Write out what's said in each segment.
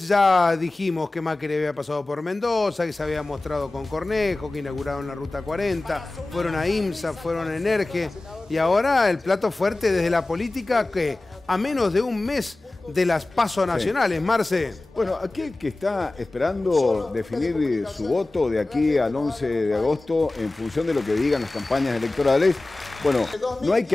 Ya dijimos que Macri había pasado por Mendoza, que se había mostrado con Cornejo, que inauguraron la Ruta 40, fueron a IMSA, fueron a Energe, y ahora el plato fuerte desde la política que a menos de un mes de las pasos nacionales, Marce. Bueno, aquel que está esperando definir su voto de aquí al 11 de agosto en función de lo que digan las campañas electorales, bueno, no hay que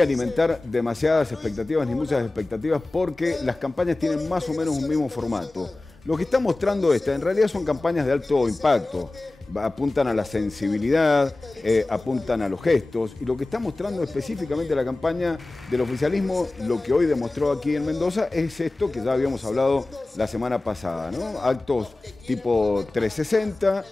alimentar demasiadas expectativas ni muchas expectativas porque las campañas tienen más o menos un mismo formato. Lo que está mostrando esta, en realidad son campañas de alto impacto, apuntan a la sensibilidad, eh, apuntan a los gestos, y lo que está mostrando específicamente la campaña del oficialismo, lo que hoy demostró aquí en Mendoza, es esto que ya habíamos hablado la semana pasada, ¿no? Actos tipo 360,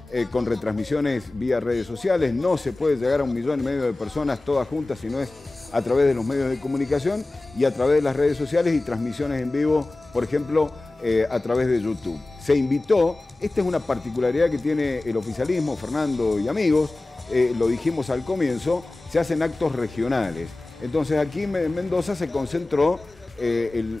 eh, con retransmisiones vía redes sociales, no se puede llegar a un millón y medio de personas todas juntas, si no es a través de los medios de comunicación y a través de las redes sociales y transmisiones en vivo, por ejemplo, eh, a través de YouTube. Se invitó, esta es una particularidad que tiene el oficialismo, Fernando y amigos, eh, lo dijimos al comienzo, se hacen actos regionales. Entonces aquí en Mendoza se concentró eh,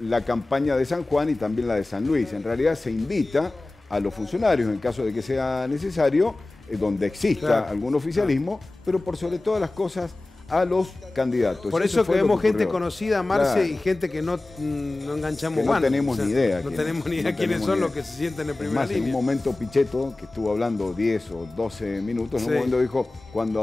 la campaña de San Juan y también la de San Luis. En realidad se invita a los funcionarios, en caso de que sea necesario, donde exista algún oficialismo, pero por sobre todas las cosas a los candidatos. Por eso, que vemos gente conocida, Marce, y gente que no, no enganchamos No tenemos ni idea. No tenemos ni idea quiénes son los que se sienten en primera Más, línea. en un momento Pichetto, que estuvo hablando 10 o 12 minutos, en un momento dijo, cuando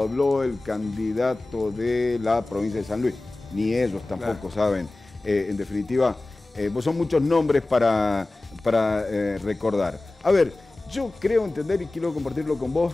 habló el candidato de la provincia de San Luis, ni ellos tampoco saben. Eh, en definitiva, eh, pues son muchos nombres para, para eh, recordar. A ver, yo creo entender y quiero compartirlo con vos,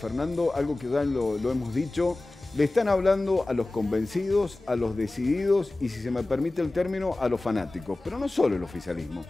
Fernando, algo que ya lo, lo hemos dicho, le están hablando a los convencidos, a los decididos y, si se me permite el término, a los fanáticos. Pero no solo el oficialismo,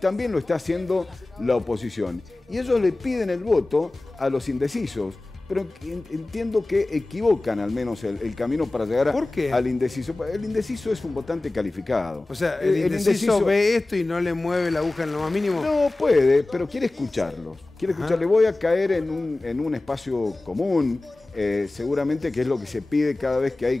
también lo está haciendo la oposición. Y ellos le piden el voto a los indecisos. Pero entiendo que equivocan al menos el, camino para llegar al indeciso. El indeciso es un votante calificado. O sea, el, indeciso, ve esto y no le mueve la aguja en lo más mínimo. No puede, pero quiere escucharlos. Quiere escucharle. Voy a caer en un, en un espacio común, eh, seguramente que es lo que se pide cada vez que hay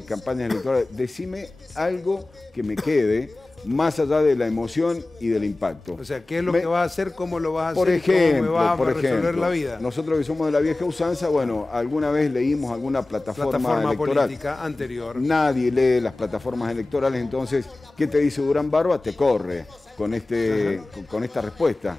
campañas electorales. Decime algo que me quede más allá de la emoción y del impacto. O sea, ¿qué es lo que vas a hacer? ¿Cómo lo vas a por hacer? Ejemplo, ¿Cómo me vas por a resolver la vida? Nosotros que somos de la vieja usanza, bueno, alguna vez leímos alguna plataforma, plataforma electoral. política anterior. Nadie lee las plataformas electorales, entonces, ¿qué te dice Durán Barba? Te corre con, este, con esta respuesta.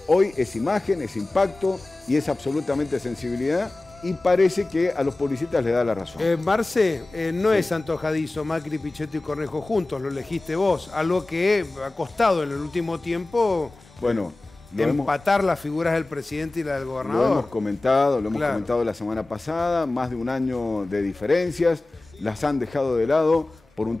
Hoy es imagen, es impacto y es absolutamente sensibilidad y parece que a los publicistas le da la razón. Eh, Marce, eh, no es antojadizo Macri, Pichetto y Cornejo juntos, lo elegiste vos, algo que ha costado en el último tiempo bueno, empatar las figuras del presidente y la del gobernador. Lo hemos comentado, lo hemos comentado la semana pasada, más de un año de diferencias, las han dejado de lado por un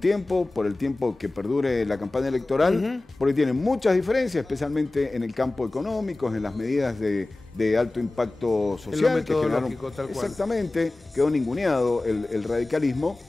tiempo, por el tiempo que perdure la campaña electoral, porque tienen muchas diferencias, especialmente en el campo económico, en las medidas de, alto impacto social. que generaron, tal cual. Exactamente, quedó ninguneado el, radicalismo,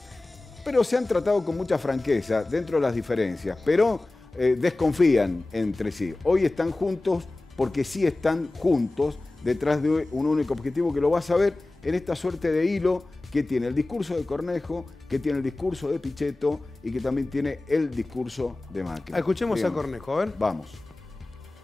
pero se han tratado con mucha franqueza dentro de las diferencias, pero eh, desconfían entre sí. Hoy están juntos porque sí están juntos detrás de un único objetivo que lo vas a ver en esta suerte de hilo que tiene el discurso de Cornejo, que tiene el discurso de Pichetto y que también tiene el discurso de Macri. Escuchemos a Cornejo, a ver. Vamos.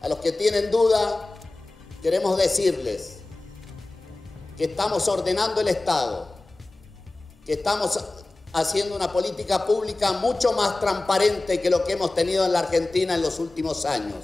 A los que tienen duda, queremos decirles que estamos ordenando el Estado, que estamos haciendo una política pública mucho más transparente que lo que hemos tenido en la Argentina en los últimos años.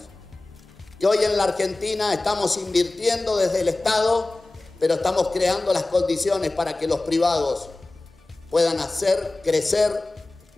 Que hoy en la Argentina estamos invirtiendo desde el Estado pero estamos creando las condiciones para que los privados puedan hacer crecer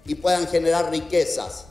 y puedan generar riquezas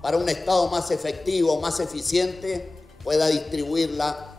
para un Estado más efectivo, más eficiente, pueda distribuirla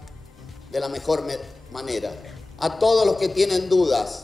de la mejor manera. A todos los que tienen dudas,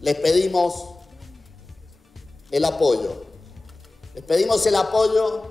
les pedimos el apoyo. Les pedimos el apoyo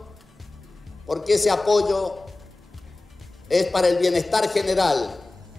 porque ese apoyo es para el bienestar general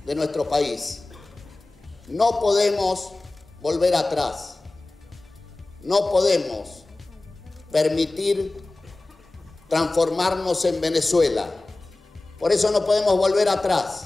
de nuestro país. No podemos volver atrás. No podemos permitir transformarnos en Venezuela. Por eso no podemos volver atrás.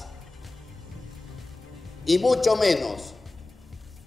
Y mucho menos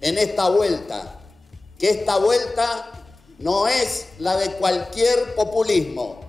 en esta vuelta, que esta vuelta no es la de cualquier populismo.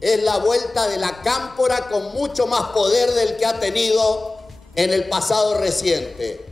Es la vuelta de la cámpora con mucho más poder del que ha tenido en el pasado reciente.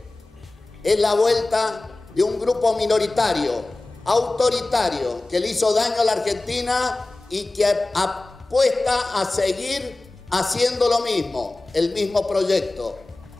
Es la vuelta de un grupo minoritario, autoritario, que le hizo daño a la Argentina y que apuesta a seguir haciendo lo mismo, el mismo proyecto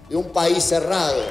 de un país cerrado,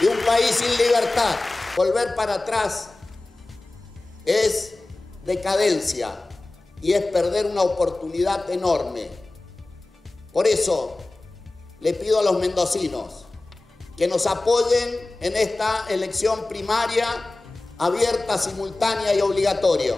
de un país sin libertad. Volver para atrás es decadencia y es perder una oportunidad enorme. Por eso le pido a los mendocinos que nos apoyen en esta elección primaria abierta, simultánea y obligatoria,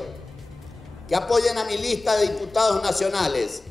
que apoyen a mi lista de diputados nacionales,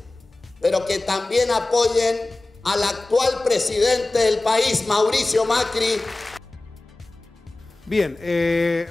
pero que también apoyen al actual presidente del país, Mauricio Macri. Bien, eh,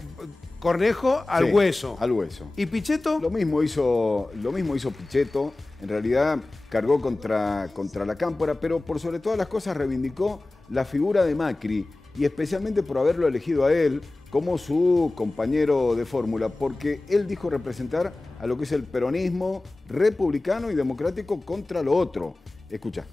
Cornejo al hueso. Al hueso. ¿Y Pichetto? Lo mismo hizo, lo mismo hizo Pichetto. En realidad cargó contra, contra la cámpora, pero por sobre todas las cosas reivindicó la figura de Macri y especialmente por haberlo elegido a él como su compañero de fórmula, porque él dijo representar a lo que es el peronismo republicano y democrático contra lo otro. Escucha.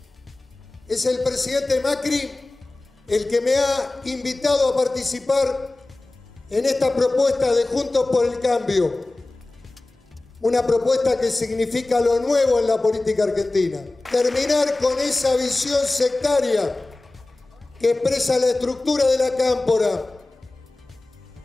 Es el presidente Macri el que me ha invitado a participar en esta propuesta de Juntos por el Cambio. Una propuesta que significa lo nuevo en la política argentina. Terminar con esa visión sectaria que expresa la estructura de la cámpora,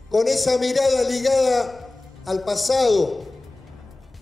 con esa mirada ligada al pasado,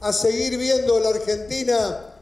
a seguir viendo la Argentina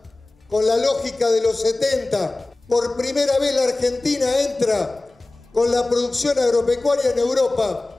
con la lógica de los 70. Por primera vez la Argentina entra con la producción agropecuaria en Europa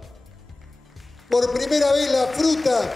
por primera vez la fruta,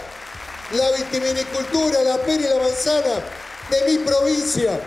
la vitivinicultura, la pera y la manzana de mi provincia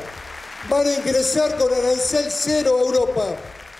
van a ingresar con arancel cero a Europa.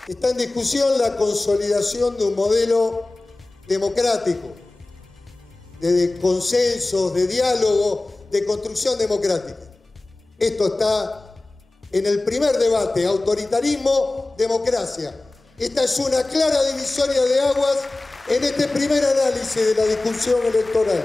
Está en discusión la consolidación de un modelo democrático, de consensos, de diálogo, de construcción democrática. Esto está en el primer debate, autoritarismo, democracia. Esta es una clara divisoria de aguas en este primer análisis de la discusión electoral,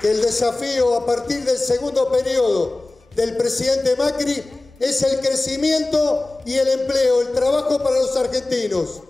que el desafío a partir del segundo periodo del presidente Macri es el crecimiento y el empleo, el trabajo para los argentinos.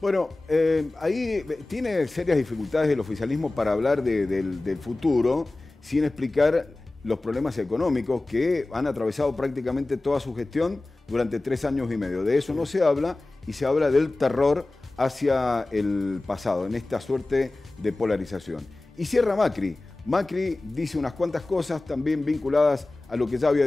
Bueno, eh, ahí tiene serias dificultades el oficialismo para hablar del futuro sin explicar los problemas económicos que han atravesado prácticamente toda su gestión durante tres años y medio. De eso no se habla y se habla del terror hacia el pasado, en esta suerte de polarización. Y cierra Macri. Macri dice unas cuantas cosas también vinculadas a lo que ya había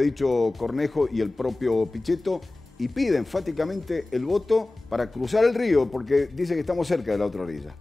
dicho Cornejo y el propio Pichetto y pide enfáticamente el voto para cruzar el río porque dice que estamos cerca de la otra orilla.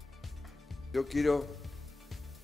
Yo quiero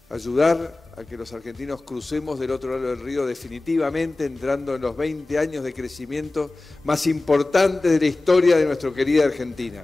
ayudar a que los argentinos crucemos del otro lado del río definitivamente entrando en los 20 años de crecimiento más importantes de la historia de nuestra querida Argentina.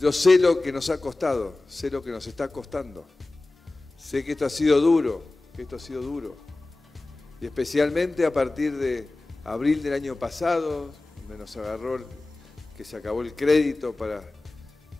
Yo sé lo que nos ha costado, sé lo que nos está costando. Sé que esto ha sido duro, que esto ha sido duro. Y especialmente a partir de abril del año pasado, donde nos agarró que se acabó el crédito para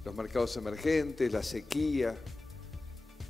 los mercados emergentes, la sequía.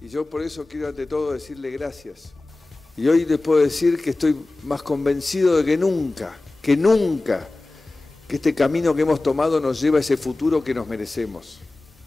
Y yo por eso quiero ante todo decirle gracias. Y hoy les puedo decir que estoy más convencido de que nunca, que nunca que este camino que hemos tomado nos lleva a ese futuro que nos merecemos.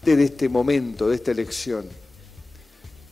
De este momento, de esta elección,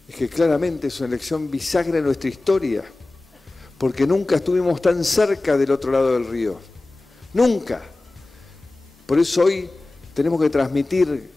es que claramente es una elección bisagra en nuestra historia, porque nunca estuvimos tan cerca del otro lado del río. Nunca. Por eso hoy tenemos que transmitir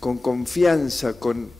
con confianza, con,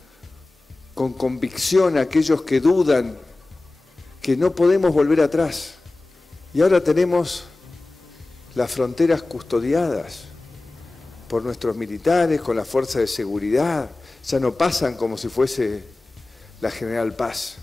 con convicción a aquellos que dudan que no podemos volver atrás. Y ahora tenemos las fronteras custodiadas por nuestros militares, con las fuerzas de seguridad, ya no pasan como si fuese la General Paz.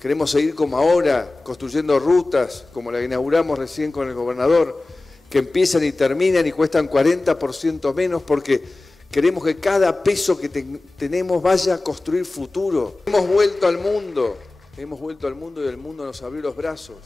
Queremos seguir como ahora, construyendo rutas, como la inauguramos recién con el gobernador, que empiezan y terminan y cuestan 40% menos porque queremos que cada peso que tenemos vaya a construir futuro. Hemos vuelto al mundo, hemos vuelto al mundo y el mundo nos abrió los brazos.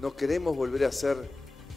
No queremos volver a ser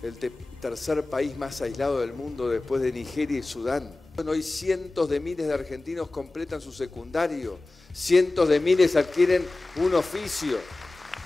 el tercer país más aislado del mundo después de Nigeria y Sudán. Hoy cientos de miles de argentinos completan su secundario, cientos de miles adquieren un oficio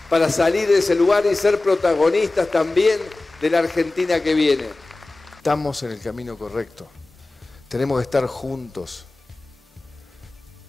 para salir de ese lugar y ser protagonistas también de la Argentina que viene. Estamos en el camino correcto. Tenemos que estar juntos.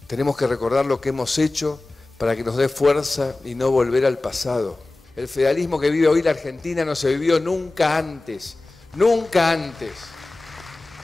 Tenemos que recordar lo que hemos hecho para que nos dé fuerza y no volver al pasado. El feudalismo que vive hoy la Argentina no se vivió nunca antes, nunca antes.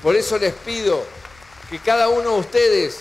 Por eso les pido que cada uno de ustedes,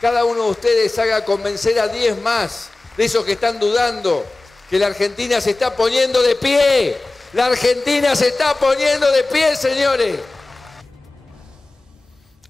cada uno de ustedes haga convencer a 10 más de esos que están dudando que la Argentina se está poniendo de pie. La Argentina se está poniendo de pie, señores.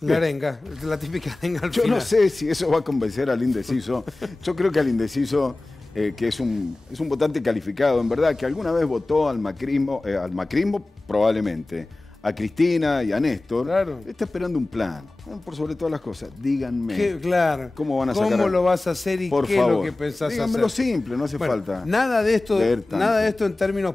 La arenga, la típica arenga al Yo final. no sé si eso va a convencer al indeciso. Yo creo que al indeciso, eh, que es un, es un votante calificado, en verdad, que alguna vez votó al macrismo, eh, al macrismo probablemente, a Cristina y a Néstor, Claro. está esperando un plan. Por sobre todas las cosas, díganme. ¿Qué- claro. ¿Cómo van a sacar ¿Cómo lo vas a hacer y Por qué favor. es lo que pensás Díganmelo hacer? simple, no hace Bueno, falta Nada de esto, nada de esto en términos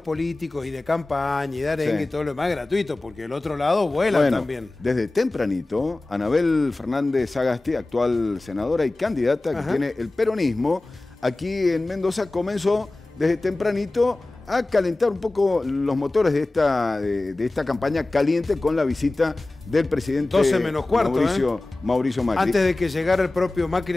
políticos y de campaña y de arengue Sí. y todo lo demás gratuito, porque el otro lado vuela Bueno, también. desde tempranito, Anabel Fernández Agasti, actual senadora y candidata que tiene el peronismo, aquí en Mendoza comenzó desde tempranito a calentar un poco los motores de esta, de, de esta campaña caliente con la visita del presidente 12 menos cuarto, Mauricio, Mauricio Macri. Antes de que llegara el propio Macri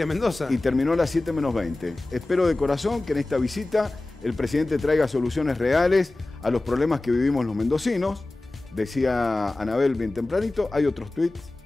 a Mendoza. Y terminó a las 7 menos 20. Espero de corazón que en esta visita el presidente traiga soluciones reales a los problemas que vivimos los mendocinos. Decía Anabel bien tempranito, hay otros tweets.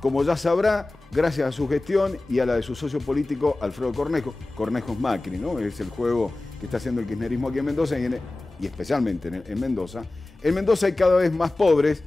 Como ya sabrá, gracias a su gestión y a la de su socio político Alfredo Cornejo, Cornejo es Macri, ¿no? Es el juego que está haciendo el kirchnerismo aquí en Mendoza y, en- y especialmente en, en Mendoza. En Mendoza hay cada vez más pobres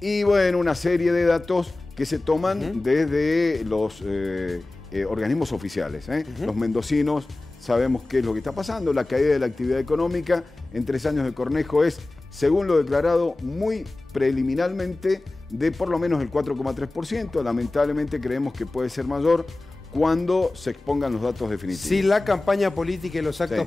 y bueno, una serie de datos que se toman desde los eh, eh, organismos oficiales. ¿eh? Los mendocinos sabemos qué es lo que está pasando. La caída de la actividad económica en tres años de Cornejo es, según lo declarado muy preliminarmente, de por lo menos el 4,3%. Lamentablemente creemos que puede ser mayor cuando se expongan los datos definitivos. Si la campaña política y los actos Sí.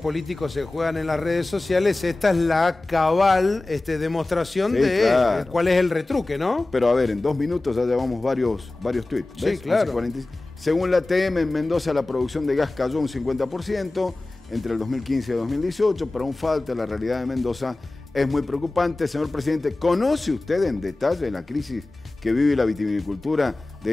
políticos se juegan en las redes sociales, esta es la cabal este, demostración Sí, de claro. cuál es el retruque, ¿no? Pero a ver, en dos minutos ya llevamos varios, varios tweets. Sí, claro. 11:46. Según la TM, en Mendoza la producción de gas cayó un 50% entre el 2015 y el 2018, pero aún falta la realidad de Mendoza. Es muy preocupante. Señor presidente, ¿conoce usted en detalle la crisis que vive la vitivinicultura de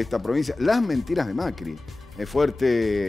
esta provincia? Las mentiras de Macri. Es fuerte,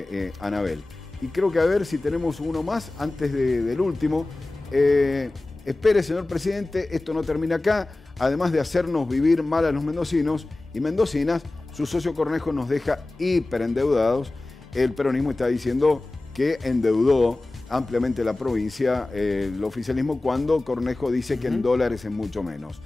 eh, Anabel. Y creo que a ver si tenemos uno más antes de- del último. Eh, espere, señor presidente, esto no termina acá. Además de hacernos vivir mal a los mendocinos y mendocinas, su socio Cornejo nos deja hiperendeudados. El peronismo está diciendo que endeudó ampliamente la provincia, eh, el oficialismo, cuando Cornejo dice que en dólares es mucho menos.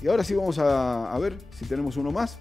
Y ahora sí vamos a, a ver si tenemos uno más.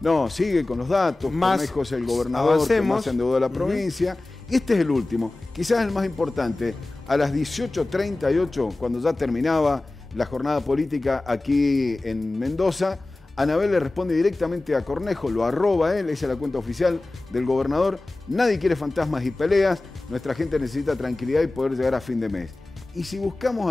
No, sigue con los datos. Más- Cornejo es el gobernador que más endeudó a la provincia. Este es el último, quizás el más importante. A las 18.38, cuando ya terminaba la jornada política aquí en Mendoza, Anabel le responde directamente a Cornejo, lo arroba él, esa es la cuenta oficial del gobernador. Nadie quiere fantasmas y peleas, nuestra gente necesita tranquilidad y poder llegar a fin de mes. Y si buscamos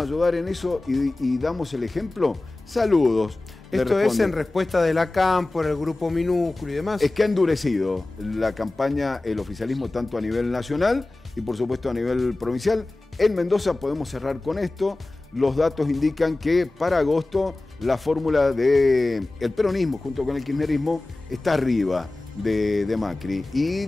ayudar en eso y, y damos el ejemplo, saludos. Esto es en respuesta de la CAM por el grupo minúsculo y demás. Es que ha endurecido la campaña, el oficialismo, tanto a nivel nacional y por supuesto a nivel provincial. En Mendoza podemos cerrar con esto. Los datos indican que para agosto la fórmula del el peronismo junto con el kirchnerismo está arriba de, de Macri. Y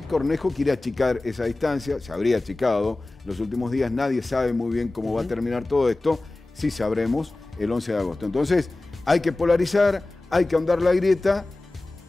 Cornejo quiere achicar esa distancia, se habría achicado. Los últimos días nadie sabe muy bien cómo va a terminar todo esto. Sí sabremos el 11 de agosto. Entonces hay que polarizar, hay que ahondar la grieta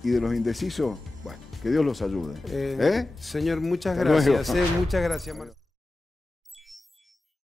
y de los indecisos, bueno, que Dios los ayude. Eh, ¿Eh? Señor, muchas Hasta gracias. eh, muchas gracias, Manuel.